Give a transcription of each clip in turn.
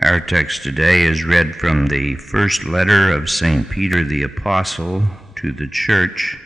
Our text today is read from the first letter of St. Peter the Apostle to the church,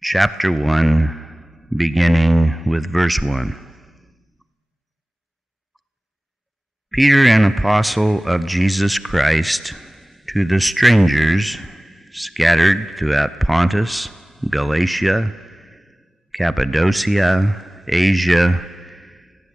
chapter 1, beginning with verse 1. Peter, an apostle of Jesus Christ, to the strangers scattered throughout Pontus, Galatia, Cappadocia, Asia,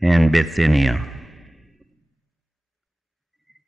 and Bithynia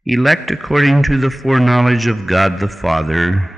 elect according to the foreknowledge of God the Father,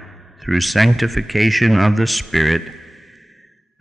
through sanctification of the Spirit,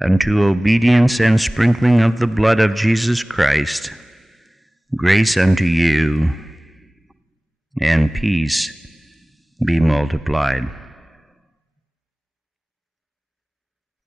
unto obedience and sprinkling of the blood of Jesus Christ, grace unto you, and peace be multiplied.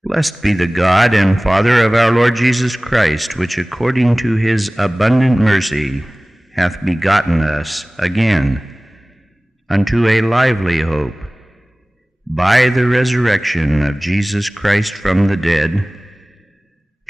Blessed be the God and Father of our Lord Jesus Christ, which according to his abundant mercy hath begotten us again unto a lively hope by the resurrection of Jesus Christ from the dead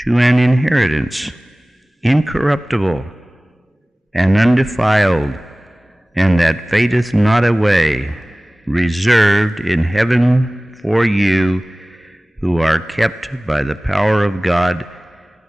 to an inheritance incorruptible and undefiled and that fadeth not away reserved in heaven for you who are kept by the power of God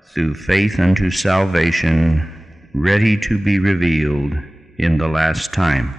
through faith unto salvation ready to be revealed in the last time.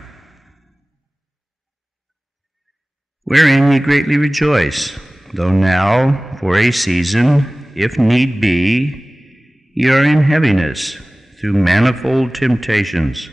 Wherein ye greatly rejoice, though now, for a season, if need be, ye are in heaviness through manifold temptations,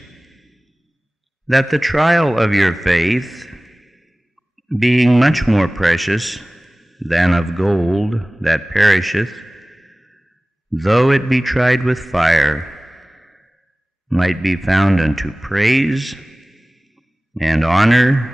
that the trial of your faith, being much more precious than of gold that perisheth, though it be tried with fire, might be found unto praise and honor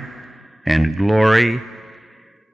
and glory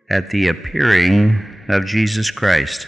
at the appearing of Jesus Christ,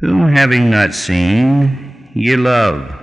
whom having not seen ye love,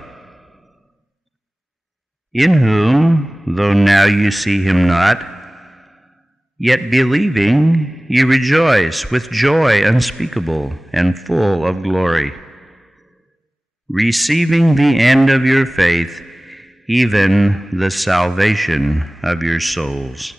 in whom, though now you see him not, yet believing ye rejoice with joy unspeakable and full of glory receiving the end of your faith, even the salvation of your souls.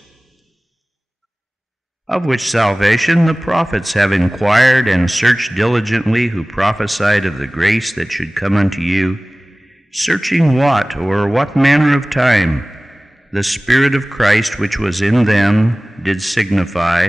Of which salvation the prophets have inquired and searched diligently, who prophesied of the grace that should come unto you, searching what or what manner of time the Spirit of Christ which was in them did signify,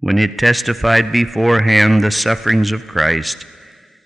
when it testified beforehand the sufferings of Christ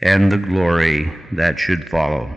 and the glory that should follow.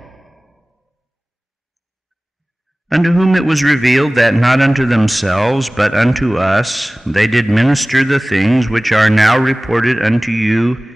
Unto whom it was revealed that not unto themselves, but unto us, they did minister the things which are now reported unto you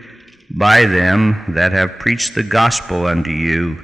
by them that have preached the gospel unto you,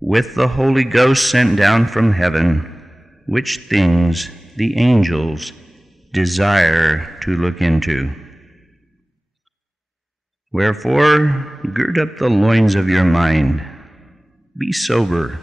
with the Holy Ghost sent down from heaven, which things the angels desire to look into. Wherefore, gird up the loins of your mind, be sober,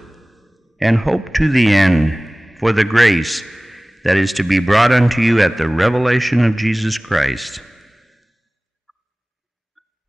and hope to the end for the grace that is to be brought unto you at the revelation of Jesus Christ.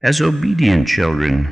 As obedient children,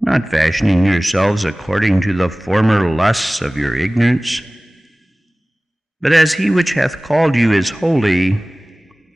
not fashioning yourselves according to the former lusts of your ignorance, but as he which hath called you is holy,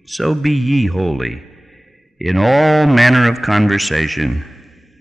so be ye holy in all manner of conversation,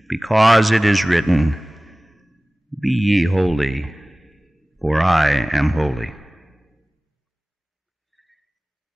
because it is written, Be ye holy, for I am holy.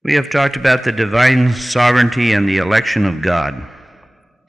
We have talked about the divine sovereignty and the election of God,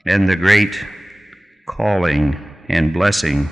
and the great calling and blessing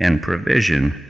and provision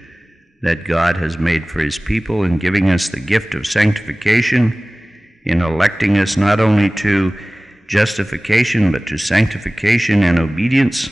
that God has made for his people in giving us the gift of sanctification, in electing us not only to justification, but to sanctification and obedience,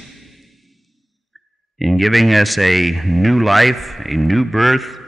in giving us a new life, a new birth,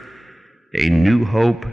a new hope,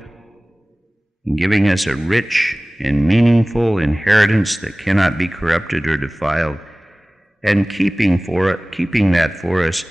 in giving us a rich and meaningful inheritance that cannot be corrupted or defiled, and keeping for keeping that for us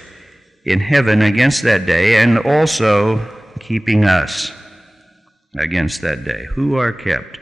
in heaven against that day, and also keeping us against that day, who are kept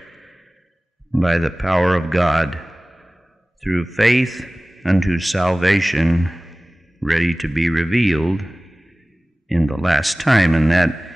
by the power of God through faith unto salvation, ready to be revealed in the last time, and that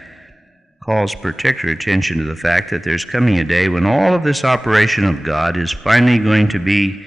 calls particular attention to the fact that there's coming a day when all of this operation of God is finally going to be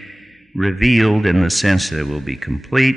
revealed in the sense that it will be complete.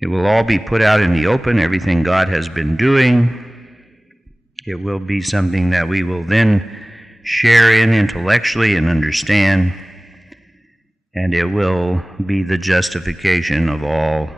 It will all be put out in the open, everything God has been doing. It will be something that we will then share in intellectually and understand, and it will be the justification of all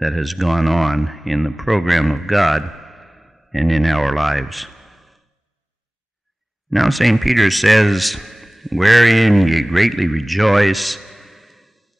that has gone on in the program of God and in our lives. Now, St. Peter says, Wherein ye greatly rejoice,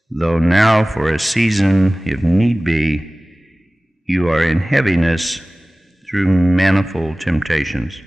though now for a season, if need be, you are in heaviness through manifold temptations.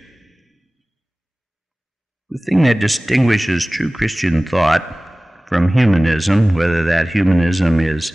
The thing that distinguishes true Christian thought from humanism, whether that humanism is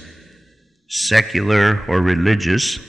secular or religious,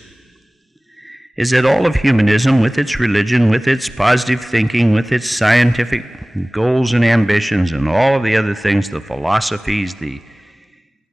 is that all of humanism, with its religion, with its positive thinking, with its scientific goals and ambitions, and all of the other things, the philosophies, the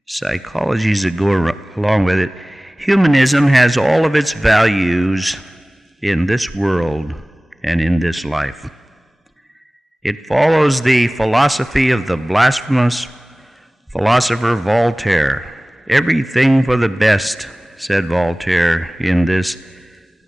psychologies that go along with it, humanism has all of its values in this world and in this life. It follows the philosophy of the blasphemous philosopher Voltaire. Everything for the best, said Voltaire, in this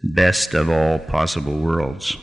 best of all possible worlds.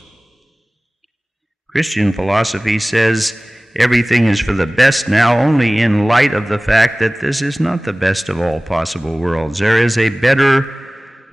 Christian philosophy says everything is for the best now only in light of the fact that this is not the best of all possible worlds. There is a better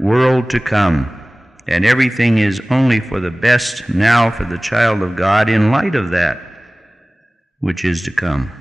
world to come, and everything is only for the best now for the child of God in light of that which is to come.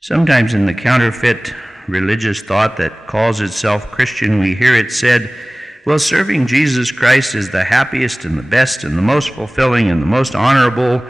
Sometimes in the counterfeit religious thought that calls itself Christian, we hear it said, well, serving Jesus Christ is the happiest and the best and the most fulfilling and the most honorable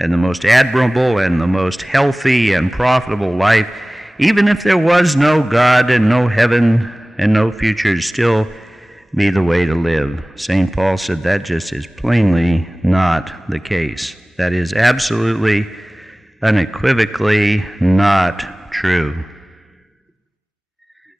and the most admirable and the most healthy and profitable life, even if there was no God and no heaven and no future, still be the way to live. St. Paul said that just is plainly not the case. That is absolutely, unequivocally not true.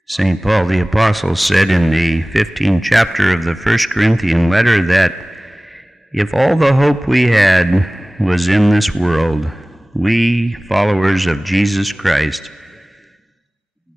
St. Paul the Apostle said in the 15th chapter of the First Corinthian letter that if all the hope we had was in this world, we, followers of Jesus Christ,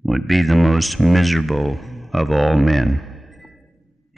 would be the most miserable of all men.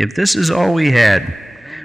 If this is all we had,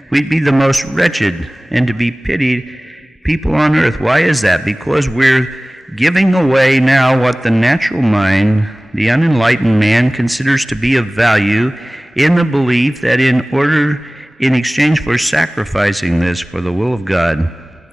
we'd be the most wretched and to be pitied people on earth. Why is that? Because we're giving away now what the natural mind the unenlightened man considers to be of value in the belief that in order, in exchange for sacrificing this for the will of God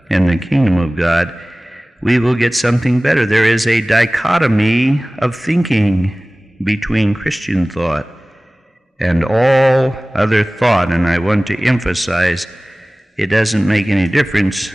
and the kingdom of God, we will get something better. There is a dichotomy of thinking between Christian thought and all other thought, and I want to emphasize it doesn't make any difference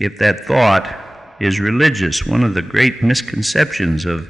if that thought is religious. One of the great misconceptions of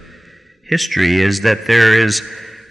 history is that there is,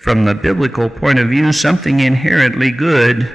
from the biblical point of view, something inherently good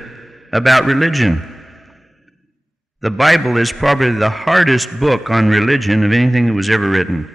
about religion. The Bible is probably the hardest book on religion of anything that was ever written.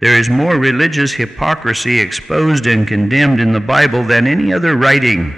There is more religious hypocrisy exposed and condemned in the Bible than any other writing,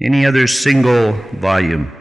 any other single volume.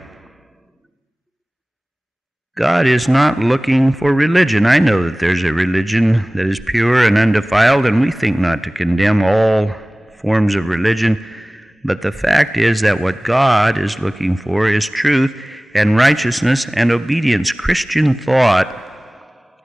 God is not looking for religion. I know that there's a religion that is pure and undefiled, and we think not to condemn all forms of religion. But the fact is that what God is looking for is truth and righteousness and obedience. Christian thought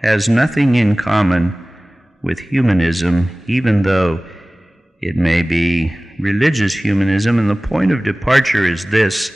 has nothing in common with humanism, even though it may be religious humanism. And the point of departure is this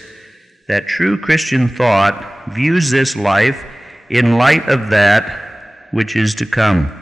that true Christian thought views this life in light of that which is to come.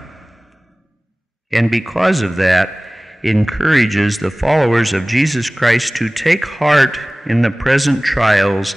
And because of that, encourages the followers of Jesus Christ to take heart in the present trials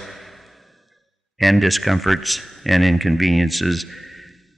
and discomforts and inconveniences,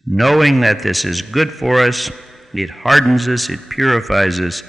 knowing that this is good for us, it hardens us, it purifies us,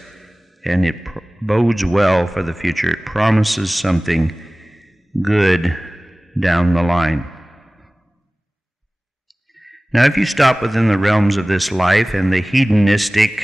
and it bodes well for the future. It promises something good down the line. Now, if you stop within the realms of this life and the hedonistic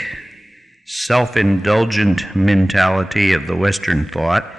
self indulgent mentality of the Western thought,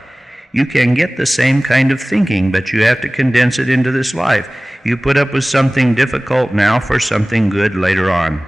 you can get the same kind of thinking, but you have to condense it into this life. You put up with something difficult now for something good later on.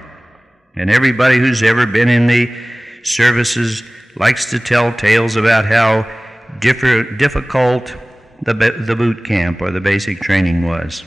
And everybody who's ever been in the services likes to tell tales about how difficult the, the boot camp or the basic training was.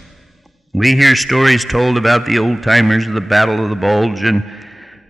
We hear stories told about the old timers of the Battle of the Bulge and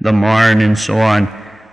the Marne and so on.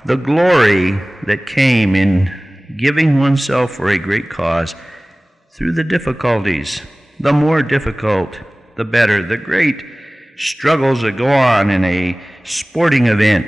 The glory that came in giving oneself for a great cause through the difficulties. The more difficult, the better. The great struggles that go on in a sporting event,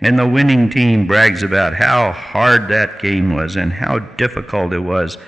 and the winning team brags about how hard that game was and how difficult it was,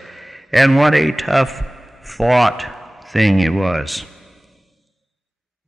and what a tough fought thing it was.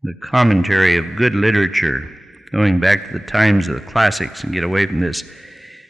The commentary of good literature, going back to the times of the classics and get away from this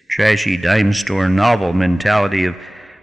trashy dime store novel mentality of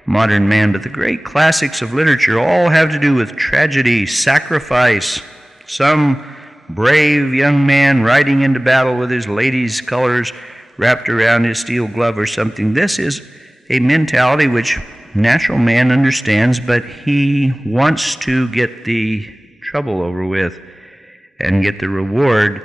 modern man, but the great classics of literature all have to do with tragedy, sacrifice, some brave young man riding into battle with his lady's colors wrapped around his steel glove or something. This is a mentality which natural man understands, but he wants to get the trouble over with and get the reward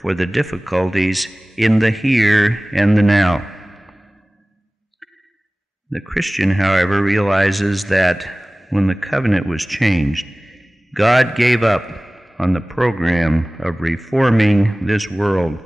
for the difficulties in the here and the now. The Christian, however, realizes that when the covenant was changed, God gave up on the program of reforming this world,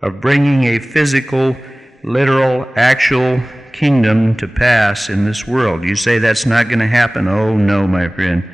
of bringing a physical, literal, actual kingdom to pass in this world. You say that's not going to happen. Oh, no, my friend.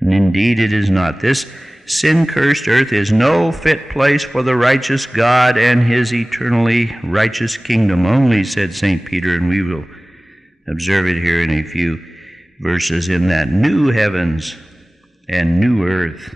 And indeed, it is not. This sin cursed earth is no fit place for the righteous God and his eternally righteous kingdom only, said St. Peter, and we will observe it here in a few verses in that new heavens and new earth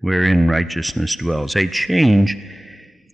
wherein righteousness dwells. A change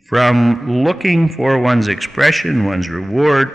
from looking for one's expression, one's reward,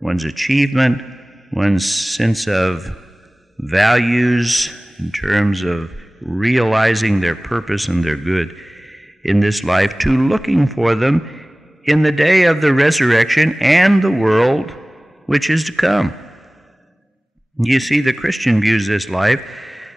one's achievement, one's sense of values in terms of realizing their purpose and their good in this life to looking for them in the day of the resurrection and the world which is to come. You see, the Christian views this life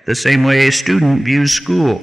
the same way a student views school.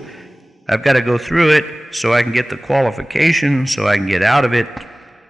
I've got to go through it so I can get the qualification, so I can get out of it,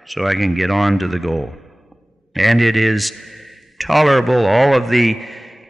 so I can get on to the goal. And it is tolerable, all of the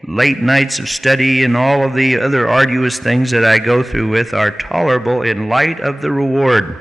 late nights of study and all of the other arduous things that I go through with are tolerable in light of the reward.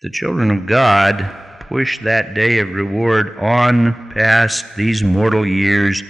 The children of God push that day of reward on past these mortal years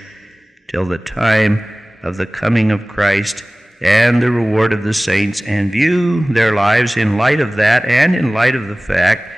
till the time of the coming of Christ and the reward of the saints, and view their lives in light of that and in light of the fact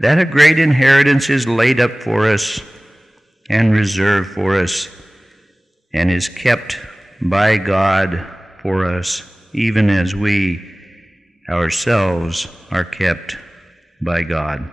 that a great inheritance is laid up for us and reserved for us and is kept by God for us, even as we ourselves are kept by God.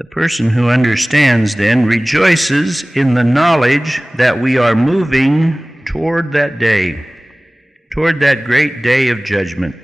The person who understands then rejoices in the knowledge that we are moving toward that day, toward that great day of judgment,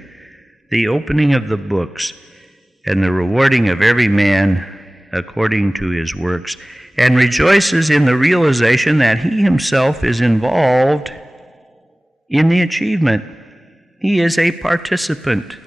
the opening of the books, and the rewarding of every man according to his works, and rejoices in the realization that he himself is involved in the achievement. He is a participant.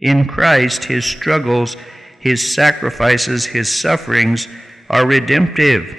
In Christ, his struggles his sacrifices, his sufferings are redemptive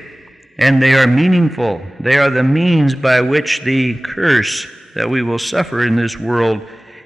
and they are meaningful. They are the means by which the curse that we will suffer in this world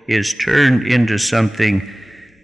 is turned into something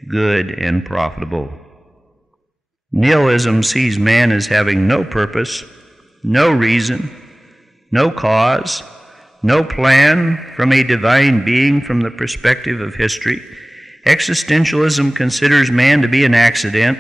good and profitable. Nihilism sees man as having no purpose, no reason, no cause, no plan from a divine being from the perspective of history Existentialism considers man to be an accident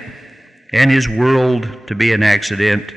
and his world to be an accident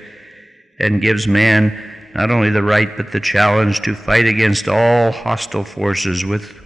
and gives man not only the right but the challenge to fight against all hostile forces with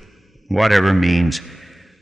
whatever means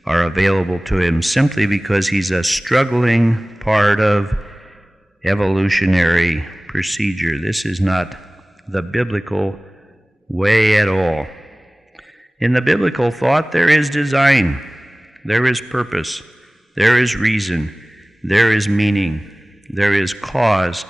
are available to him simply because he's a struggling part of evolutionary procedure. This is not the biblical way at all. In the biblical thought, there is design. There is purpose. There is reason. There is meaning. There is cause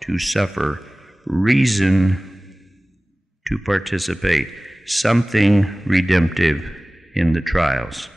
to suffer. Reason to participate. Something redemptive in the trials.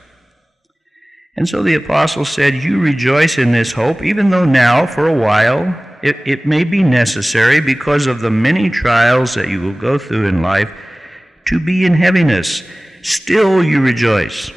And so the apostle said, You rejoice in this hope, even though now, for a while, it, it may be necessary because of the many trials that you will go through in life to be in heaviness. Still you rejoice.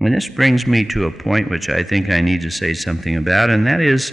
And this brings me to a point which I think I need to say something about, and that is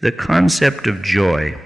the concept of joy.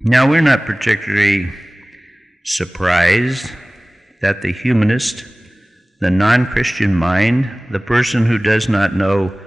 Now, we're not particularly surprised that the humanist, the non Christian mind, the person who does not know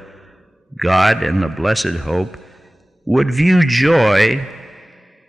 God and the blessed hope, would view joy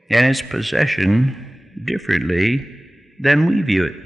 and its possession differently than we view it.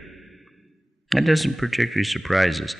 That doesn't particularly surprise us.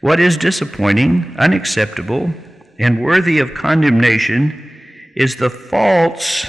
What is disappointing, unacceptable, and worthy of condemnation is the false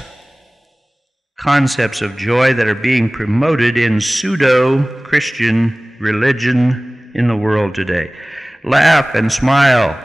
concepts of joy that are being promoted in pseudo Christian religion in the world today. Laugh and smile.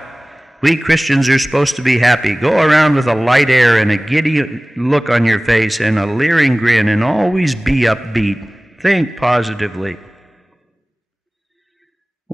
We Christians are supposed to be happy. Go around with a light air and a giddy look on your face and a leering grin and always be upbeat. Think positively.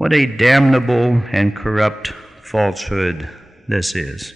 What a damnable and corrupt falsehood this is.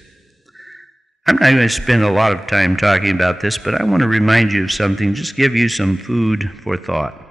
I'm not going to spend a lot of time talking about this, but I want to remind you of something, just give you some food for thought.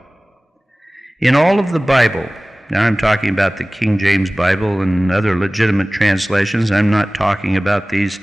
In all of the Bible, now I'm talking about the King James Bible and other legitimate translations. I'm not talking about these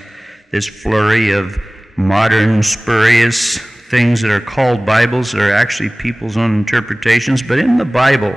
this flurry of modern spurious things that are called Bibles that are actually people's own interpretations, but in the Bible,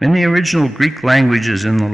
in the original Greek languages, in the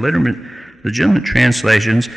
legitimate, translations,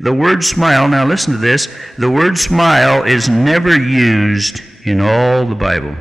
the word smile, now listen to this, the word smile is never used in all the Bible.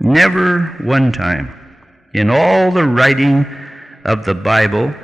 Never one time. In all the writing of the Bible,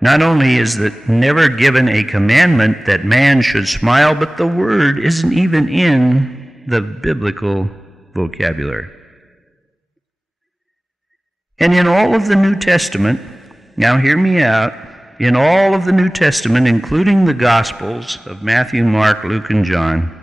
not only is it never given a commandment that man should smile, but the word isn't even in the biblical vocabulary. And in all of the New Testament, now hear me out, in all of the New Testament, including the Gospels of Matthew, Mark, Luke, and John,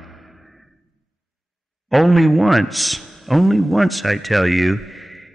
only once, only once, I tell you,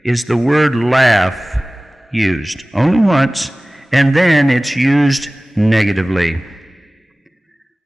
is the word laugh used. Only once, and then it's used negatively.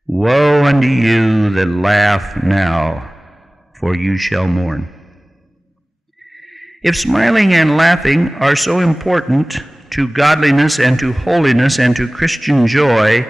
Woe unto you that laugh now, for you shall mourn. If smiling and laughing are so important to godliness and to holiness and to Christian joy,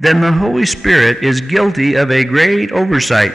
then the Holy Spirit is guilty of a great oversight.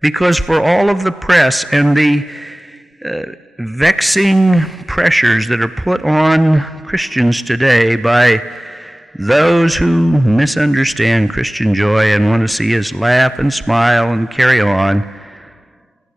Because for all of the press and the uh, vexing pressures that are put on Christians today by those who misunderstand Christian joy and want to see us laugh and smile and carry on,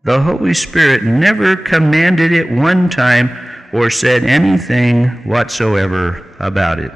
the Holy Spirit never commanded it one time or said anything whatsoever about it.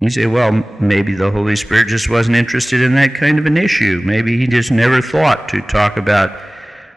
You say, well, maybe the Holy Spirit just wasn't interested in that kind of an issue. Maybe he just never thought to talk about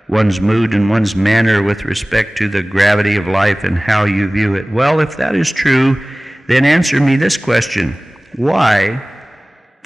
one's mood and one's manner with respect to the gravity of life and how you view it. Well, if that is true, then answer me this question Why,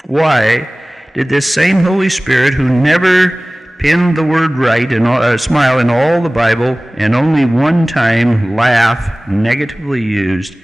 why did this same Holy Spirit who never pinned the word right and uh, smile in all the Bible, and only one time laugh negatively used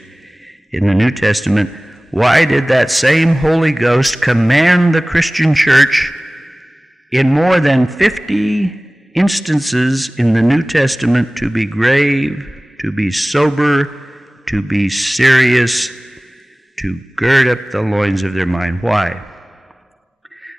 in the New Testament. Why did that same Holy Ghost command the Christian church in more than 50 instances in the New Testament to be grave, to be sober, to be serious, to gird up the loins of their mind? Why?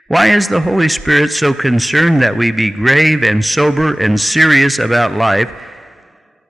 Why is the Holy Spirit so concerned that we be grave and sober and serious about life?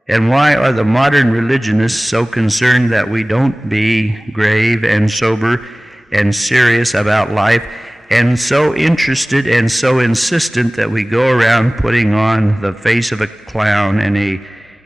And why are the modern religionists so concerned that we don't be grave and sober and serious about life and so interested and so insistent that we go around putting on the face of a clown and a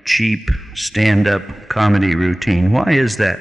cheap stand up comedy routine? Why is that?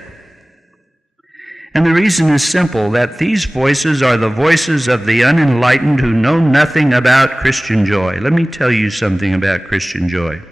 And the reason is simple that these voices are the voices of the unenlightened who know nothing about Christian joy. Let me tell you something about Christian joy.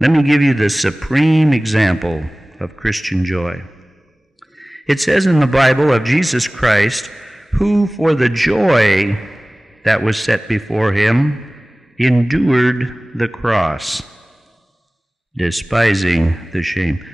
Let me give you the supreme example of Christian joy. It says in the Bible of Jesus Christ, who for the joy that was set before him endured the cross, despising the shame.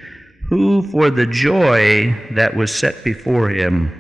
Who for the joy that was set before him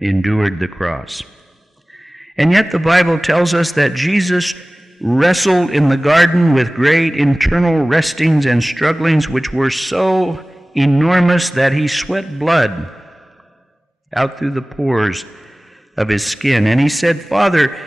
endured the cross. And yet the Bible tells us that Jesus wrestled in the garden with great internal restings and strugglings which were so enormous that he sweat blood out through the pores of his skin. And he said, Father,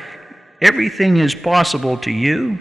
everything is possible to you.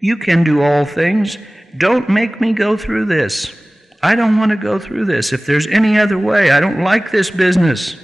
You can do all things. Don't make me go through this. I don't want to go through this. If there's any other way, I don't like this business.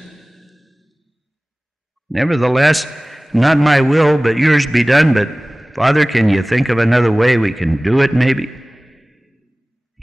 Nevertheless, not my will, but yours be done. But, Father, can you think of another way we can do it, maybe?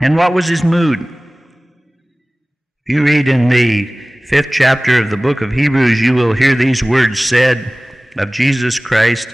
And what was his mood? If you read in the fifth chapter of the book of Hebrews, you will hear these words said of Jesus Christ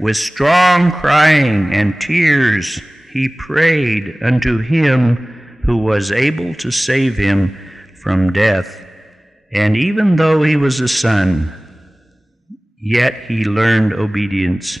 with strong crying and tears, he prayed unto him who was able to save him from death. And even though he was a son, yet he learned obedience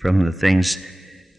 from the things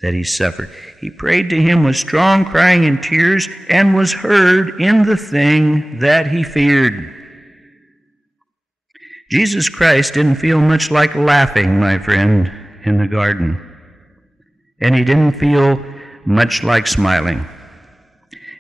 that he suffered. He prayed to him with strong crying and tears and was heard in the thing that he feared. Jesus Christ didn't feel much like laughing, my friend, in the garden. And he didn't feel much like smiling.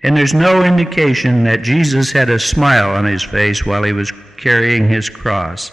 And there's no indication that Jesus had a smile on his face while he was carrying his cross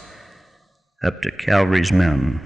up to Calvary's mountain.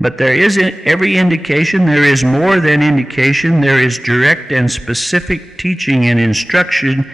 But there is every indication, there is more than indication, there is direct and specific teaching and instruction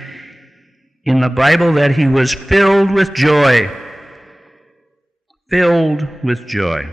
in the Bible that he was filled with joy. Filled with joy.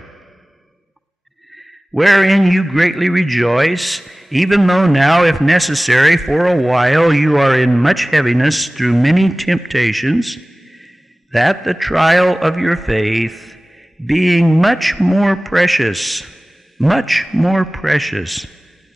Wherein you greatly rejoice, even though now, if necessary, for a while you are in much heaviness through many temptations that the trial of your faith, being much more precious, much more precious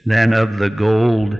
than of the gold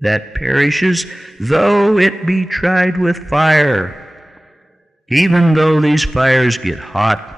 that perishes, though it be tried with fire, even though these fires get hot,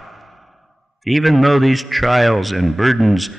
even though these trials and burdens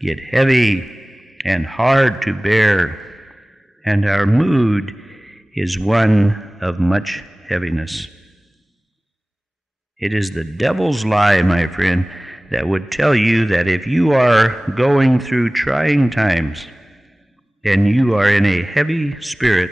get heavy and hard to bear, and our mood is one of much heaviness. It is the devil's lie, my friend, that would tell you that if you are going through trying times and you are in a heavy spirit,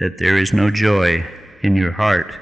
that there is no joy in your heart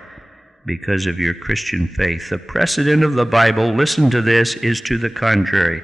because of your Christian faith. The precedent of the Bible, listen to this, is to the contrary.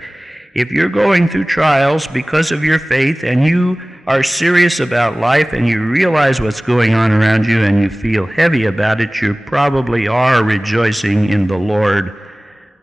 If you're going through trials because of your faith and you are serious about life and you realize what's going on around you and you feel heavy about it, you probably are rejoicing in the Lord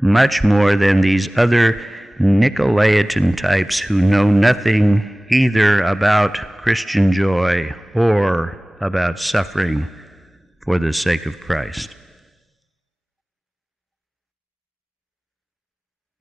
much more than these other Nicolaitan types who know nothing either about Christian joy or about suffering for the sake of Christ.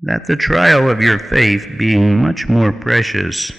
That the trial of your faith being much more precious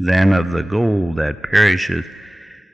than of the gold that perisheth,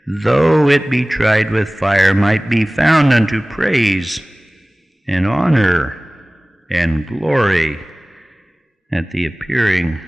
though it be tried with fire, might be found unto praise and honor and glory at the appearing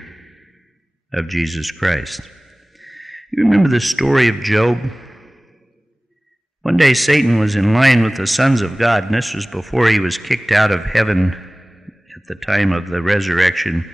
of Jesus Christ. You remember the story of Job? One day Satan was in line with the sons of God, and this was before he was kicked out of heaven at the time of the resurrection.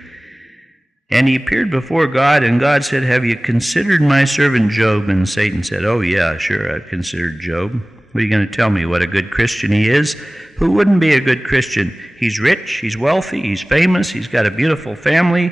And he appeared before God, and God said, Have you considered my servant Job? And Satan said, Oh, yeah, sure, I've considered Job. What are you going to tell me? What a good Christian he is? Who wouldn't be a good Christian? He's rich, he's wealthy, he's famous, he's got a beautiful family.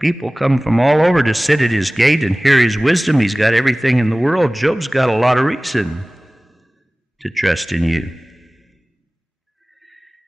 People come from all over to sit at his gate and hear his wisdom. He's got everything in the world. Job's got a lot of reason to trust in you.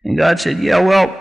And God said, Yeah, well,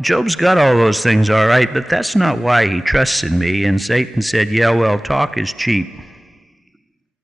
Job's got all those things all right, but that's not why he trusts in me. And Satan said, Yeah, well, talk is cheap.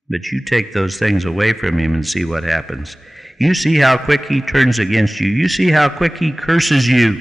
But you take those things away from him and see what happens. You see how quick he turns against you. You see how quick he curses you.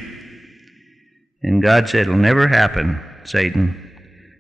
And God said, It'll never happen, Satan.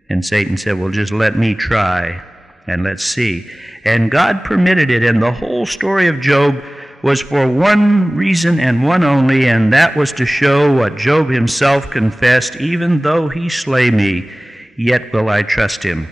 And Satan said, Well, just let me try and let's see. And God permitted it, and the whole story of Job was for one reason and one only, and that was to show what Job himself confessed even though he slay me, yet will I trust him.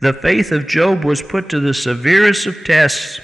The faith of Job was put to the severest of tests,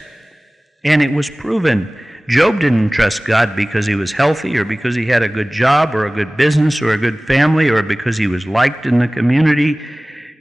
and it was proven. Job didn't trust God because he was healthy or because he had a good job or a good business or a good family or because he was liked in the community.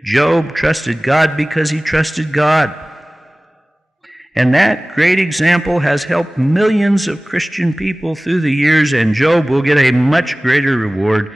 Job trusted God because he trusted God. And that great example has helped millions of Christian people through the years, and Job will get a much greater reward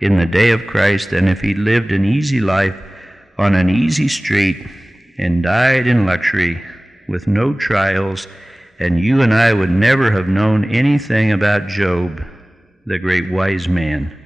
in the day of Christ than if he lived an easy life on an easy street and died in luxury with no trials and you and I would never have known anything about Job, the great wise man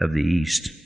of the East.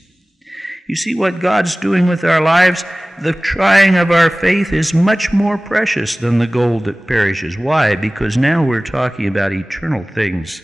You see what God's doing with our lives? The trying of our faith is much more precious than the gold that perishes. Why? Because now we're talking about eternal things,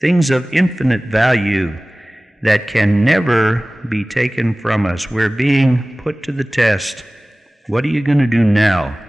things of infinite value that can never be taken from us. We're being put to the test. What are you going to do now?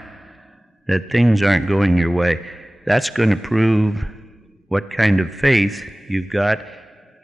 that things aren't going your way, that's going to prove what kind of faith you've got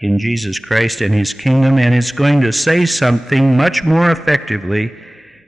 in Jesus Christ and His kingdom, and it's going to say something much more effectively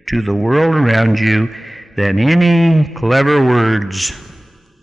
to the world around you than any clever words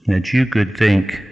that you could think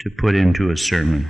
to put into a sermon.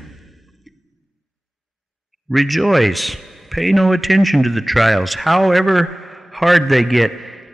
Rejoice. Pay no attention to the trials, however hard they get.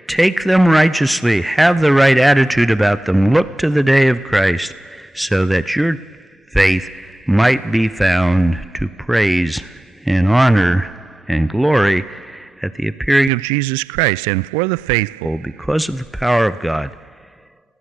Take them righteously. Have the right attitude about them. Look to the day of Christ so that your faith might be found to praise and honor and glory at the appearing of Jesus Christ. And for the faithful, because of the power of God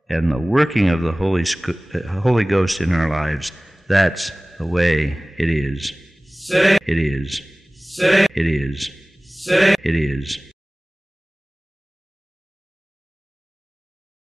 and the working of the Holy, uh, Holy Ghost in our lives, that's the way it is. Say, It is. say, It is. say. It is.